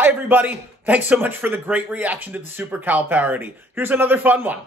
Hi, everybody. Thanks so much for the great reaction to the Super Cow parody. Here's another fun one.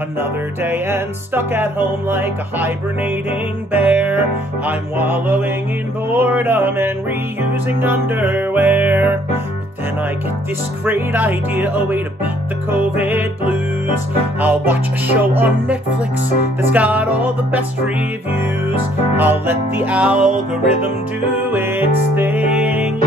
Another day and stuck at home like a hibernating bear. I'm wallowing in boredom and reusing underwear. But then I get this great idea, a way to beat the COVID blues. I'll watch a show on Netflix that's got all the best reviews. I'll let the algorithm do its thing.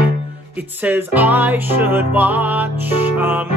It says I should watch, um,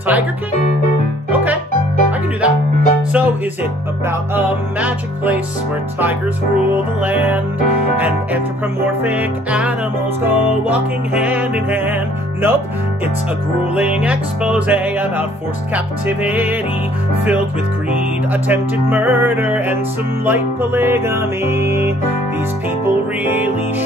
Tiger King? Okay, I can do that. So is it about a magic place where tigers rule the land and anthropomorphic animals go walking hand in hand? Nope, it's a grueling expose about forced captivity filled with greed, attempted murder, and some light polygamy. These people really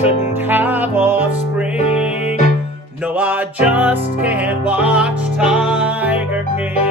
shouldn't have offspring. No, I just can't watch Tiger King.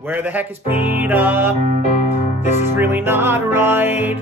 Where the heck is PETA? This is really not right.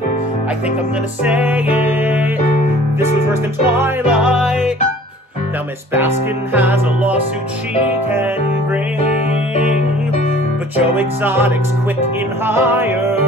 I think I'm gonna say it. Worse than Twilight. Now Miss Baskin has a lawsuit she can bring. But Joe Exotic's quick in hiring.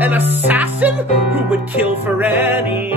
An assassin who would kill for anything.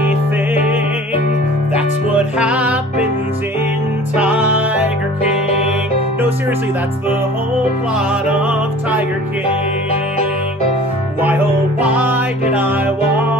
That's what happens in Tiger King. No, seriously, that's the whole plot of Tiger King. Why, oh, why did I watch?